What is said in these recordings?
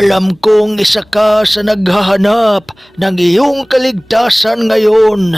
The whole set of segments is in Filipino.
Alam kong isa ka sa naghahanap ng iyong kaligtasan ngayon.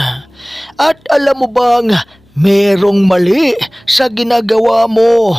At alam mo bang merong mali sa ginagawa mo?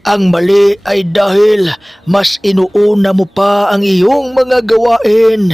Ang mali ay dahil mas inuuna mo pa ang iyong mga gawain.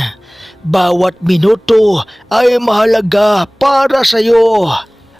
Bawat minuto ay mahalaga para sa iyo.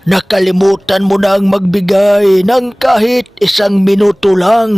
Nakalimutan mo na ang magbigay ng kahit isang minuto lang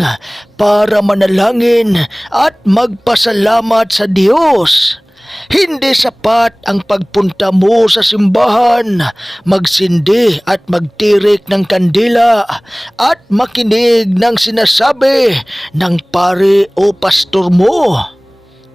para manalangin at magpasalamat sa Diyos. Hindi sapat ang pagpunta mo sa simbahan, magsindi at magtirik ng kandila at makinig ng sinasabi ng pare o pastor mo.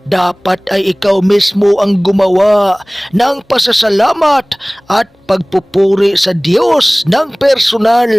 Dapat ay ikaw mismo ang gumawa ng pasasalamat at pagpupuri sa Diyos ng personal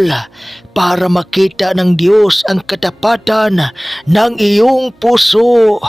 para makita ng Diyos ang katapatan ng iyong puso.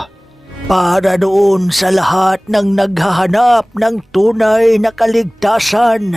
Para doon sa lahat ng naghahanap ng tunay na kaligtasan,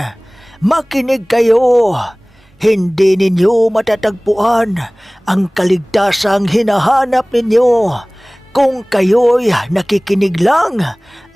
makinig kayo. Hindi ninyo matatagpuan ang kaligtasang hinahanap ninyo kung kayo'y nakikinig lang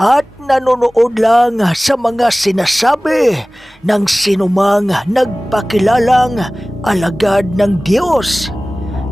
at nanonood lang sa mga sinasabi ng sinumang nagpakilalang alagad ng Diyos.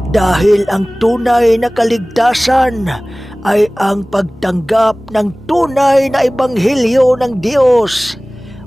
Dahil ang tunay na kaligtasan ay ang pagtanggap ng tunay na ebanghelyo ng Diyos.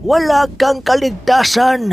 Wala kang kaligtasan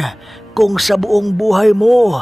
kung sa buong buhay mo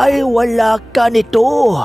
ay wala ka nito.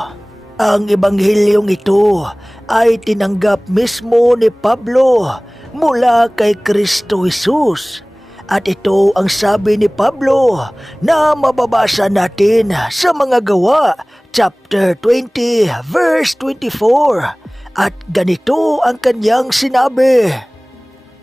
Ang ebanghelyong ito ay tinanggap mismo ni Pablo mula kay Kristo Jesus. At ito ang sabi ni Pablo na mababasa natin sa mga gawa, chapter 20, verse 24. At ganito ang kanyang sinabi,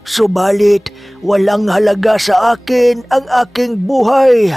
Subalit walang halaga sa akin ang aking buhay.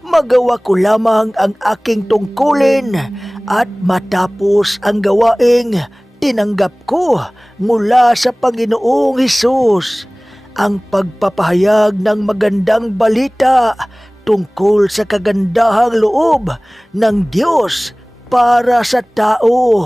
Magawa ko lamang ang aking tungkulin at matapos ang gawaing tinanggap ko mula sa Panginoong Hesus ang pagpapahayag ng magandang balita tungkol sa kagandahang loob ng Diyos para sa tao.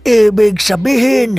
Ibig sabihin,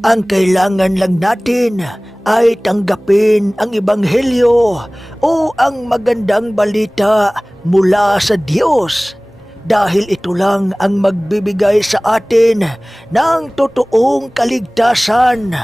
ang kailangan lang natin ay tanggapin ang Ebanghelyo o ang magandang balita mula sa Diyos dahil ito lang ang magbibigay sa atin ng totoong kaligtasan.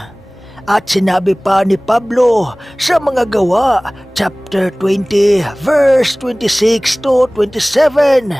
At sinabi pa ni Pablo sa mga gawa, chapter 20, verse 26 to 27.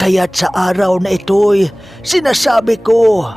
Kaya't sa araw na ito'y sinasabi ko,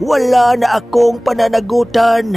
wala na akong pananagutan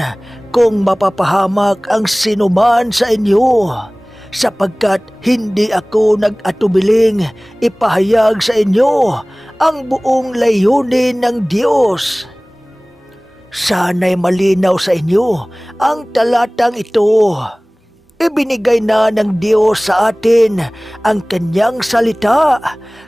kung mapapahamak ang sinuman sa inyo sapagkat hindi ako nag-atubiling ipahayag sa inyo ang buong layunin ng Diyos. Sana'y malinaw sa inyo ang talatang ito. Ibinigay na ng Diyos sa atin ang kanyang salita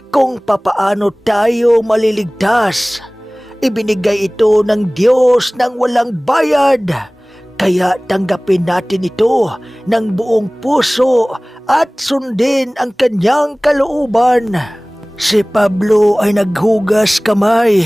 kung papaano tayo maliligtas. Ibinigay ito ng Diyos ng walang bayad. Kaya tanggapin natin ito ng buong puso at sundin ang kanyang kalooban. Si Pablo ay naghugas kamay.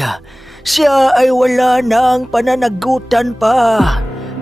Siya ay wala ng pananagutan pa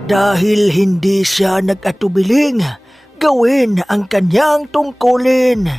dahil hindi siya nag-atubiling gawin ang kanyang tungkulin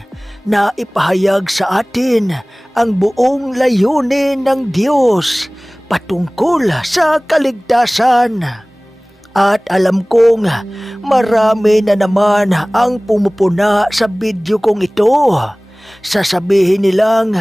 na ipahayag sa atin ang buong layunin ng Diyos patungkol sa kaligtasan. At alam kong marami na naman ang pumupuna sa video kong ito. Sasabihin nilang,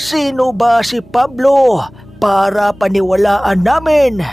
sino ba si Pablo para paniwalaan namin?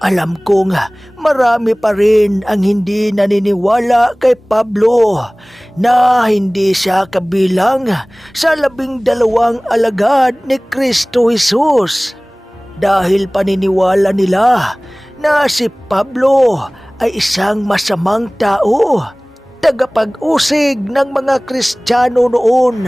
Alam kong marami pa rin ang hindi naniniwala kay Pablo na hindi siya kabilang sa labing dalawang alagad ni Kristo Jesus. Dahil paniniwala nila na si Pablo ay isang masamang tao, tagapag-usig ng mga Kristiyano noon,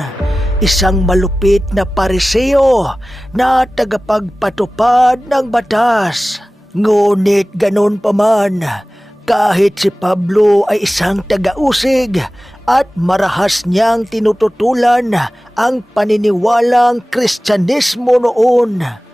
isang malupit na pariseo na tagapagpatupad ng batas. Ngunit ganon pa man, kahit si Pablo ay isang taga-usig at marahas niyang tinututulan ang paniniwalang Kristyanismo noon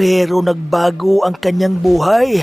Pero nagbago ang kanyang buhay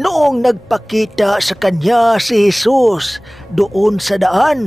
noong nagpakita sa kanya si Jesus doon sa daan.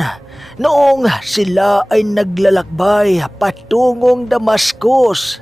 Noong sila ay naglalakbay patungong Damascus.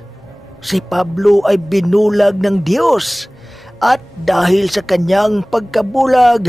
Si Pablo ay binulag ng Diyos at dahil sa kanyang pagkabulag,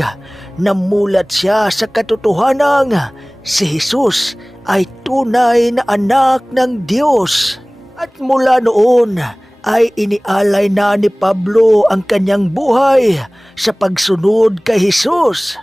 namulat siya sa katotohanang si Jesus ay tunay na anak ng Diyos. At mula noon ay inialay na ni Pablo ang kanyang buhay sa pagsunod kay Jesus.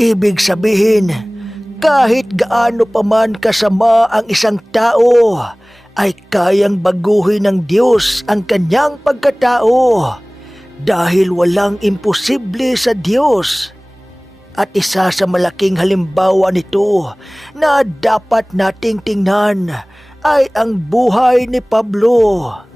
Ibig sabihin, kahit gaano pa man kasama ang isang tao, ay kayang baguhin ng Diyos ang kanyang pagkatao dahil walang imposible sa Diyos. At isa sa malaking halimbawa nito na dapat nating tingnan ay ang buhay ni Pablo.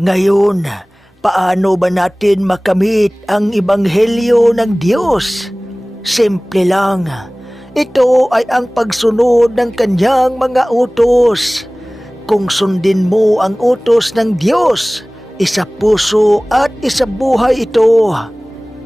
Ngayon, paano ba natin makamit ang ibanghelyo ng Diyos? Simple lang. Ito ay ang pagsunod ng kanyang mga utos. Kung sundin mo ang utos ng Diyos, isa puso at isa buhay ito,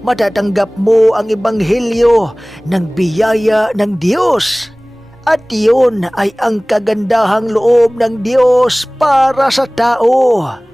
matatanggap mo ang ebanghelyo ng biyaya ng Diyos. At iyon ay ang kagandahang loob ng Diyos para sa tao.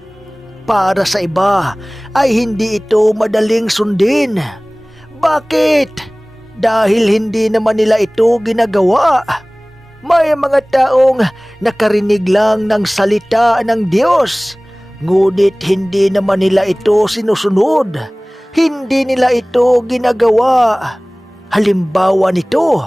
Para sa iba ay hindi ito madaling sundin. Bakit? Dahil hindi naman nila ito ginagawa. May mga taong nakarinig lang ng salita ng Diyos, ngunit hindi naman nila ito sinusunod. Hindi nila ito ginagawa. Halimbawa nito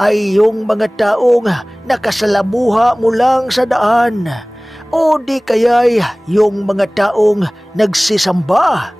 ay yung mga taong nakasalamuha mo lang sa daan o di kaya'y yung mga taong nagsisamba.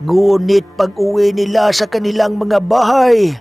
Ngunit pag uwi nila sa kanilang mga bahay,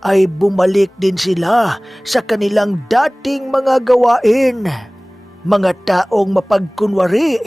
ay bumalik din sila sa kanilang dating mga gawain. Mga taong mapagkunwari,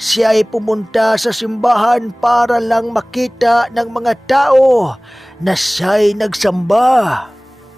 siya ay pumunta sa simbahan para lang makita ng mga tao na siya'y nagsamba.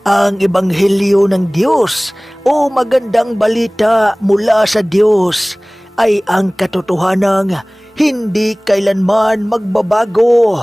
Ang Ebanghelyo ng Diyos o magandang balita mula sa Diyos ay ang katotohanang hindi kailanman magbabago,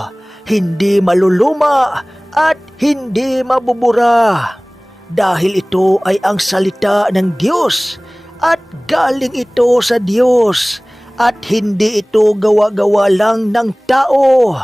hindi maluluma at hindi mabubura. Dahil ito ay ang salita ng Diyos at galing ito sa Diyos at hindi ito gawa-gawa lang ng tao.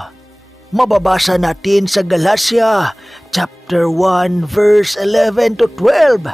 Mababasa natin sa Galatia chapter 1 verse 11 to 12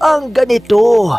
ang ganito.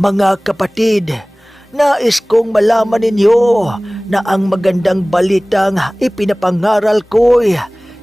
Mga kapatid, nais kong malaman ninyo na ang magandang balitang ipinapangaral ko'y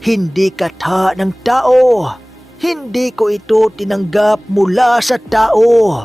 hindi katha ng tao. Hindi ko ito tinanggap mula sa tao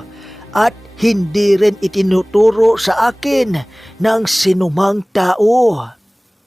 at hindi rin itinuturo sa akin ng sinumang tao.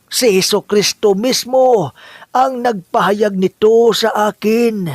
Si Heso Kristo mismo ang nagpahayag nito sa akin.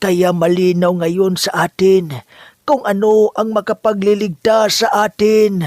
Kaya malinaw ngayon sa atin kung ano ang makapagliligtas sa atin.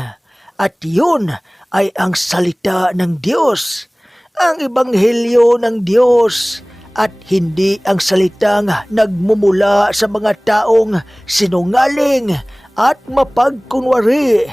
At yun ay ang salita ng Diyos ang ebanghelyo ng Diyos at hindi ang salitang nagmumula sa mga taong sinungaling at mapagkunwari.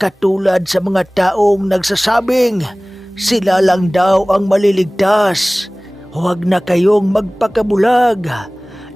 Katulad sa mga taong nagsasabing sila lang daw ang maliligtas. Huwag na kayong magpakabulag.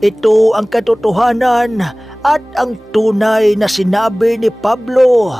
Ito ang katotohanan at ang tunay na sinabi ni Pablo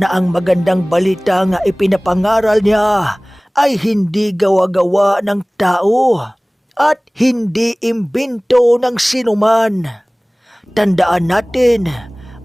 na ang magandang balita nga ipinapangaral niya ay hindi gawa-gawa ng tao at hindi imbento ng sinuman. Tandaan natin,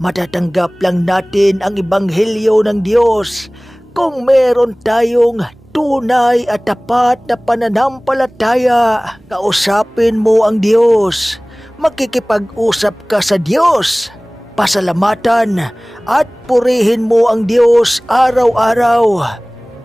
matatanggap lang natin ang ibanghelyo ng Diyos kung meron tayong tunay at tapat na pananampalataya. Kausapin mo ang Diyos, makikipag-usap ka sa Diyos, pasalamatan at purihin mo ang Diyos araw-araw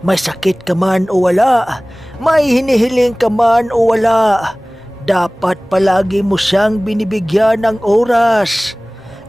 may sakit ka man o wala, may hinihiling ka man o wala, dapat palagi mo siyang binibigyan ng oras.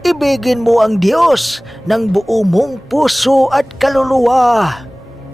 Ibigin mo ang Diyos ng buo mong puso at kaluluwa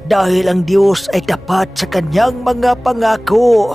dahil ang Diyos ay tapat sa kanyang mga pangako.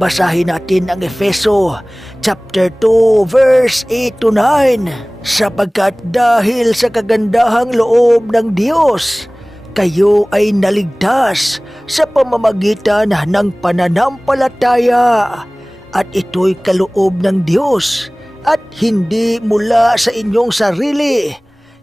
Basahin natin ang Efeso chapter 2 verse 8 to 9 sapagkat dahil sa kagandahang loob ng Diyos kayo ay naligtas sa pamamagitan ng pananampalataya at ito'y kaloob ng Diyos at hindi mula sa inyong sarili.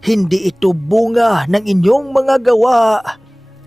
Hindi ito bunga ng inyong mga gawa,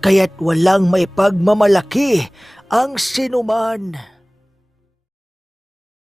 kaya't walang may pagmamalaki ang sinuman.